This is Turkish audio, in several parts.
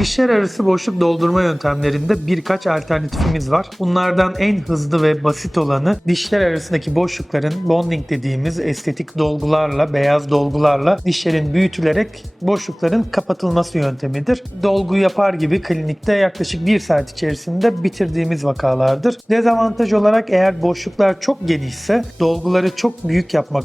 Dişler arası boşluk doldurma yöntemlerinde birkaç alternatifimiz var. Bunlardan en hızlı ve basit olanı dişler arasındaki boşlukların bonding dediğimiz estetik dolgularla, beyaz dolgularla dişlerin büyütülerek boşlukların kapatılması yöntemidir. Dolgu yapar gibi klinikte yaklaşık 1 saat içerisinde bitirdiğimiz vakalardır. Dezavantaj olarak eğer boşluklar çok genişse dolguları çok büyük yapmak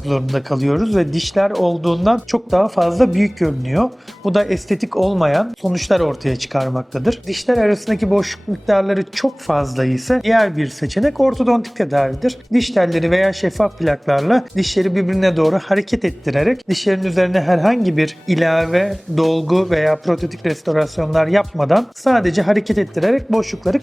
zorunda kalıyoruz ve dişler olduğundan çok daha fazla büyük görünüyor. Bu da estetik olmayan sonuçlar ortaya çıkarmaktadır. Dişler arasındaki boşluk miktarları çok fazla ise diğer bir seçenek ortodontik tedavidir. Diş telleri veya şeffaf plaklarla dişleri birbirine doğru hareket ettirerek dişlerin üzerine herhangi bir ilave, dolgu veya protetik restorasyonlar yapmadan sadece hareket ettirerek boşlukları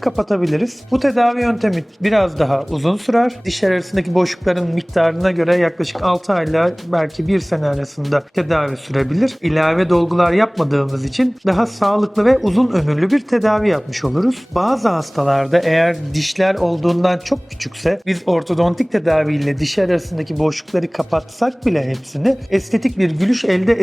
kapatabiliriz. Bu tedavi yöntemi biraz daha uzun sürer. Dişler arasındaki boşlukların miktarına göre yaklaşık 6 ayla belki 1 sene arasında tedavi sürebilir. İlave dolgular yapmadığımız için daha sağlıklı ve uzun ömürlü bir tedavi yapmış oluruz. Bazı hastalarda eğer dişler olduğundan çok küçükse biz ortodontik tedaviyle dişler arasındaki boşlukları kapatsak bile hepsini estetik bir gülüş elde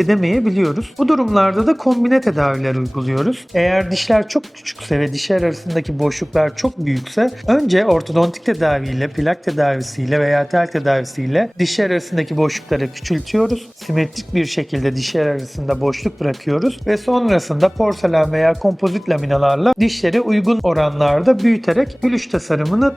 edemeyebiliyoruz. Bu durumlarda da kombine tedaviler uyguluyoruz. Eğer dişler çok küçükse ve dişler arasındaki boşluklar çok büyükse önce ortodontik tedaviyle, plak tedavisiyle veya tel tedavisiyle dişler arasındaki boşlukları küçültüyoruz. Simetrik bir şekilde dişler arasında boşluk bırakıyoruz ve sonrasında porselen veya kompozit laminalarla dişleri uygun oranlarda büyüterek gülüş tasarımını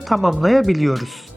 tamamlayabiliyoruz.